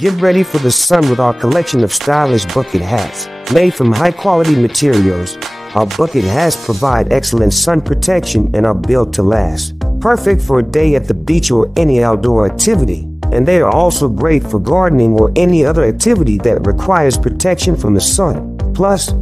Get ready for the sun with our collection of stylish bucket hats. Made from high quality materials, our bucket hats provide excellent sun protection and are built to last. Perfect for a day at the beach or any outdoor activity. And they are also great for gardening or any other activity that requires protection from the sun. Plus,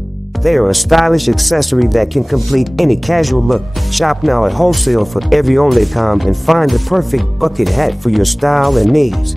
they are a stylish accessory that can complete any casual look. Shop now at wholesale for every only time and find the perfect bucket hat for your style and needs.